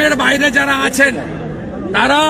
নিয়মের বাইরে যারা আছেন, তারা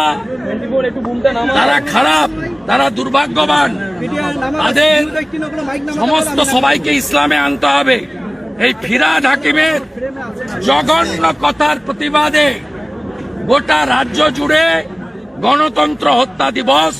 তারা খারাপ, তারা দুর্ভাগ্যবান। তাদের সমস্ত সবাইকে ইসলামে আনতে হবে। এই ফিরাদ হাকিমের জঘন্য কথার প্রতিবাদে গোটা রাজ্য জুড়ে গণতন্ত্র হত্যা দিবস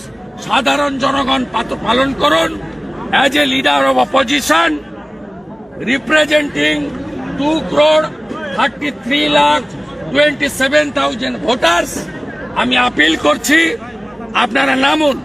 সাধারণ জনগণ পালন করুন। As a leader of opposition representing two crore thirty three lakh twenty seven thousand voters আমি আপিল করছি, আপনারা নামুন।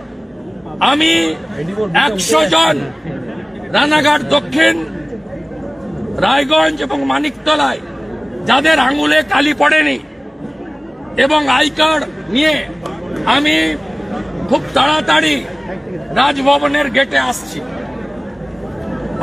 আমি একশো জন রানাঘাট দক্ষিণ, রায়গঞ্জ এবং মানিকতলায়, যাদের আঙুলে কালি পড়েনি এবং আই কার্ড নিয়ে আমি খুব তাড়াতাড়ি রাজভবনের গেটে আসছি।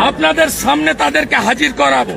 আপনাদের সামনে তাদেরকে হাজির করাবো।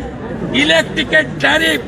ইলেকট্রিকের ট্যারিফ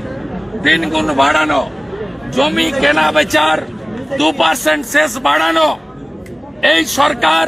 তিন গুণ বাড়ানো, জমি কেনা বেচার দু পার্সেন্ট শেষ বাড়ানো। এই সরকার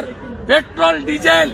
পেট্রোল, ডিজেল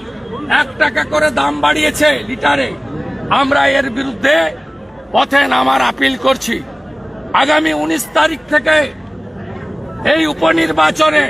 এক টাকা করে দাম বাড়িয়েছে লিটারে। আমরা এর বিরুদ্ধে পথে নামার আপিল করছি। আগামী উনিশ তারিখ থেকে এই উপনির্বাচনে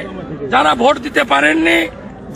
যারা ভোট দিতে পারেননি,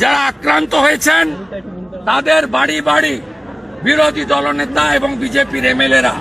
যারা আক্রান্ত হয়েছেন, তাদের বাড়ি বাড়ি বিরোধী দলনেতা এবং বিজেপির এমএলএরা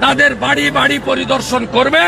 তাদের বাড়ি বাড়ি পরিদর্শন করবে।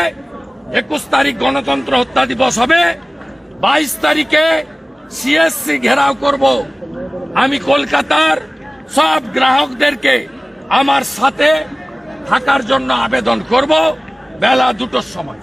একুশ তারিখ গণতন্ত্র হত্যা দিবস হবে। বাইশ তারিখে সিএসসি ঘেরাও করব। আমি কলকাতার সব গ্রাহকদেরকে আমার সাথে থাকার জন্য আবেদন করব। বেলা দুটোর সময়।